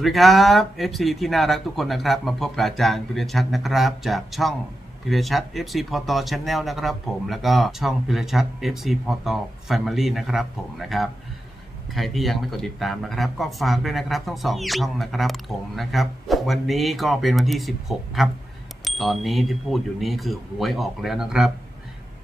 สวัสดีครับ FC ที่น่ารักทุกคนนะครับ มาพบกับอาจารย์พิรชัดนะครับ จากช่องพิรชัด FC พอตช n แนลนะครับ ผมแล้วก็ช่องพิรชัด FC พอต Family นะครับ ผมนะครับ ใครที่ยังไม่กดติดตามนะครับ ก็ฝากด้วยนะครับทั้งสองช่องนะครับผมนะครับ วันนี้ก็เป็นวันที่ 16 ครับ ตอนนี้ที่พูดอยู่นี้คือหวยออกแล้วนะครับ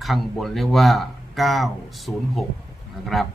ข้างบนเรียกว่า 906 นะครับ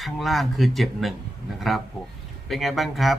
ข้างล่างคือ 71 นะครับผม เป็นไงบ้างครับ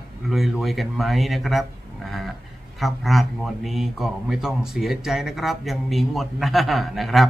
รวยๆกันไหมนะครับนะฮะถ้าพลาดงวดนี้ก็ไม่ต้องเสียใจนะครับ ยังมีงวดหน้านะครับ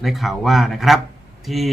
ได้ข่าวว่านะครับที่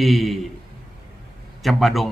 จำปาดง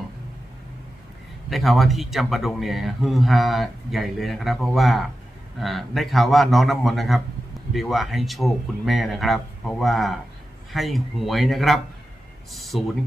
ได้ข่าวว่าที่จำปาดงเนี่ยฮือฮาใหญ่เลยนะครับ เพราะว่าอ่าได้ข่าวว่าน้องน้ำมนต์นะครับเรียกว่าให้โชคคุณแม่นะครับ เพราะว่าให้หวยนะครับ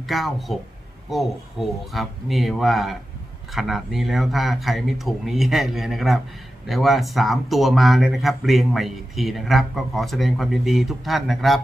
096 โอ้โหครับ นี่ว่า ขนาดนี้แล้วถ้าใครไม่ถูกนี่แย่เลยนะครับเรียกว่า 3 ตัวมาเลยนะครับ เรียงใหม่อีกทีนะครับ ก็ขอแสดงความยินดีทุกท่านนะครับ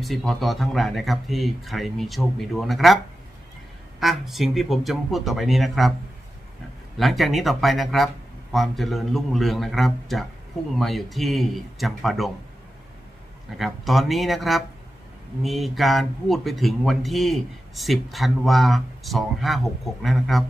FC พอตทั้งหลายนะครับ ที่ใครมีโชคมีดวงนะครับอะสิ่งที่ผมจะมาพูดต่อไปนี้นะครับ หลังจากนี้ต่อไปนะครับ ความเจริญรุ่งเรืองนะครับ จะพุ่งมาอยู่ที่จำปาดงนะครับ ตอนนี้นะครับมีการพูดไปถึงวันที่ 10 ธันวา 2566แล้วนะครับ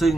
ซึ่ง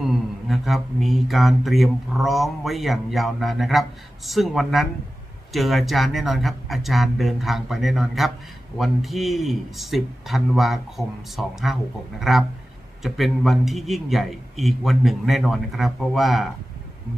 นะครับมีการเตรียมพร้อมไว้อย่างยาวนานนะครับ ซึ่งวันนั้นเจออาจารย์แน่นอนครับ อาจารย์เดินทางไปแน่นอนครับ วันที่ 10 ธันวาคม 2566 นะครับ จะเป็นวันที่ยิ่งใหญ่อีกวันหนึ่งแน่นอนนะครับ เพราะว่า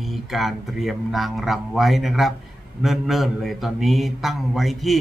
มีการเตรียมนางรำไว้นะครับ เนิ่นๆเลยตอนนี้ตั้งไว้ที่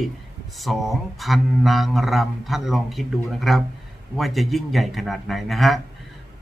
2,000 นางรำท่านลองคิดดูนะครับ ว่าจะยิ่งใหญ่ขนาดไหนนะฮะ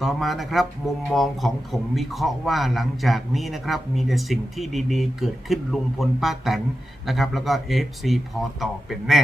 ต่อมานะครับมุมมองของผมวิเคราะห์ว่าหลังจากนี้นะครับมีแต่สิ่งที่ดีๆ เกิดขึ้นลุงพลป้าแตนนะครับแล้วก็ FC พอต่อเป็นแน่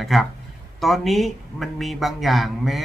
นะครับตอนนี้มันมีบางอย่างแม้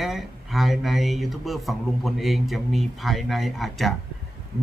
ภายในยูทูบเบอร์ฝั่งลุงพลเองจะมีภายในอาจจะ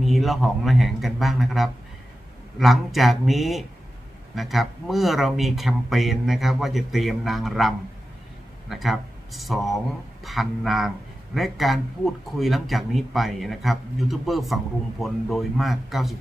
มีละหองละแหงกันบ้างนะครับ หลังจากนี้นะครับเมื่อเรามีแคมเปญนะครับว่าจะเตรียมนางรำนะครับ2,000 นาง และการพูดคุยหลังจากนี้ไปนะครับยูทูบเบอร์ฝั่งลุงพลโดยมาก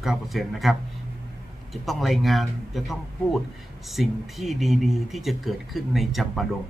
99%นะครับจะต้องรายงานจะต้องพูดสิ่งที่ดีๆ ที่จะเกิดขึ้นในจำปาดง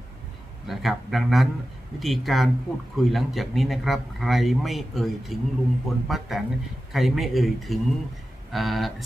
นะครับ ดังนั้นวิธีการพูดคุยหลังจากนี้นะครับ ใครไม่เอ่ยถึงลุงพลป้าแตนใครไม่เอ่ยถึง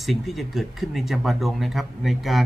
สิ่งที่จะเกิดขึ้นในจำปาดงนะครับ ในการ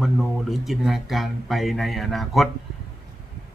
มโนหรือจินตนาการไปในอนาคต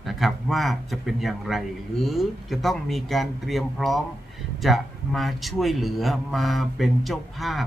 นะครับว่าจะเป็นอย่างไร หรือจะต้องมีการเตรียมพร้อม จะมาช่วยเหลือมาเป็นเจ้าภาพ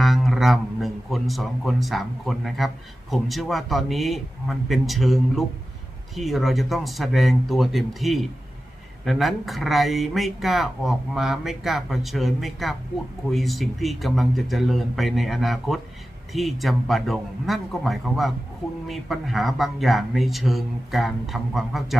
นางรำหนึ่งคนสองคนสามคนนะครับ ผมเชื่อว่าตอนนี้มันเป็นเชิงลุกที่เราจะต้องแสดงตัวเต็มที่ ดังนั้นใครไม่กล้าออกมาไม่กล้าเผชิญ ไม่กล้าพูดคุยสิ่งที่กำลังจะเจริญไปในอนาคต ที่จำปาดง นั่นก็หมายความว่าคุณมีปัญหาบางอย่างในเชิงการทำความเข้าใจ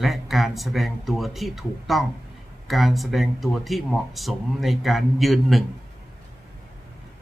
และการแสดงตัวที่ถูกต้อง การแสดงตัวที่เหมาะสมในการยืนหนึ่ง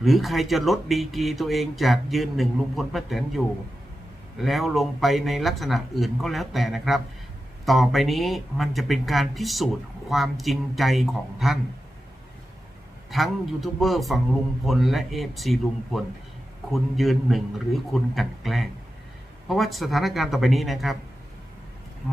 หรือใครจะลดดีกีตัวเองจากยืนหนึ่งลุงพลป้าแตนอยู่ แล้วลงไปในลักษณะอื่นก็แล้วแต่นะครับ ต่อไปนี้มันจะเป็นการพิสูจน์ความจริงใจของท่าน ทั้งยูทูบเบอร์ฝั่งลุงพลและเอฟซีลุงพล คุณยืนหนึ่งหรือคุณกันแกล้ง เพราะว่าสถานการณ์ต่อไปนี้นะครับ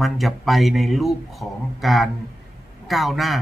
มันจะไปในรูปของการก้าวหน้า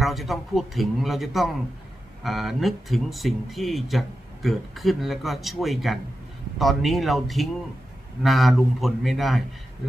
เราจะต้องพูดถึงเราจะต้องอนึกถึงสิ่งที่จะเกิดขึ้นแล้วก็ช่วยกัน ตอนนี้เราทิ้งนาลุงพลไม่ได้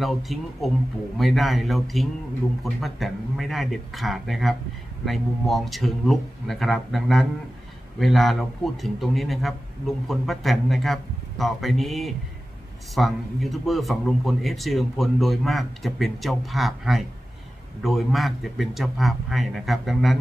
เราทิ้งองค์ปู่ไม่ได้ เราทิ้งลุงพลป้าแตนไม่ได้เด็ดขาดนะครับ ในมุมมองเชิงลุกนะครับ ดังนั้น เวลาเราพูดถึงตรงนี้นะครับลุงพลป้าแตนนะครับ ต่อไปนี้ฝั่งยูทูบเบอร์ฝั่งลุงพลเอฟซีลุงพลโดยมากจะเป็นเจ้าภาพให้ โดยมากจะเป็นเจ้าภาพให้นะครับ ดังนั้น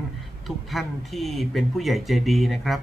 ทุกท่านที่เป็นผู้ใหญ่ใจดีนะครับ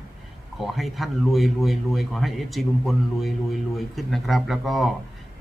ขอให้ท่านรวยรวยรวยขอให้ FC ลุงพลรวยรวยรวยขึ้นนะครับ แล้วก็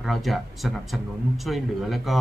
เราจะสนับสนุนช่วยเหลือแล้วก็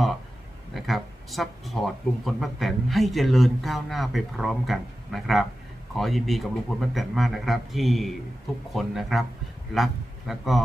นะครับซัพพอร์ตลุงพลป้าแตนให้เจริญก้าวหน้าไปพร้อมกันนะครับ ขอยินดีกับลุงพลป้าแตนมากนะครับ ที่ทุกคนนะครับรักแล้วก็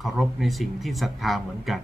เคารพในสิ่งที่ศรัทธาเหมือนกัน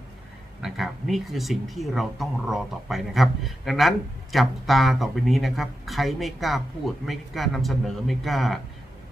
นะครับ นี่คือสิ่งที่เราต้องรอต่อไปนะครับ ดังนั้นจับตาต่อไปนี้นะครับ ใครไม่กล้าพูด ไม่กล้านำเสนอไม่กล้า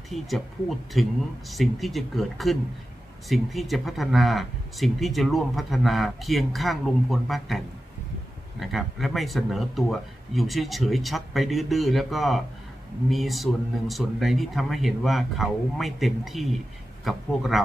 ที่จะพูดถึงสิ่งที่จะเกิดขึ้น สิ่งที่จะพัฒนา สิ่งที่จะร่วมพัฒนาเคียงข้างลุงพลป้าแตนนะครับ และไม่เสนอตัวอยู่เฉยๆช็อตไปดื้อๆแล้วก็ มีส่วนหนึ่งส่วนใดที่ทำให้เห็นว่าเขาไม่เต็มที่กับพวกเรา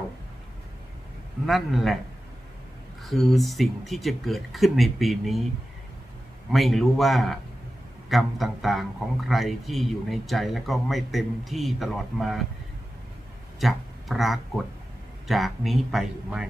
นั่นแหละคือสิ่งที่จะเกิดขึ้นในปีนี้ ไม่รู้ว่ากรรมต่างๆของใครที่อยู่ในใจแล้วก็ไม่เต็มที่ตลอดมาจะปรากฏจากนี้ไปหรือไม่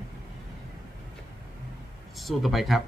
สู้ต่อไปครับ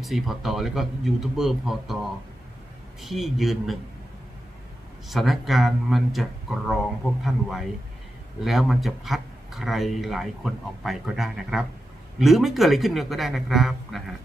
FC พอตอแล้วก็ยูทูบเบอร์พอตอที่ยืนหนึ่ง สถานการณ์มันจะกรองพวกท่านไว้ แล้วมันจะพัดใครหลายคนออกไปก็ได้นะครับ หรือไม่เกิดอะไรขึ้นก็ได้นะครับนะฮะ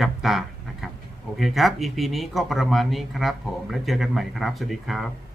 จับตานะครับ โอเคครับ EP นี้ก็ประมาณนี้ครับผมแล้วเจอกันใหม่ครับ สวัสดีครับ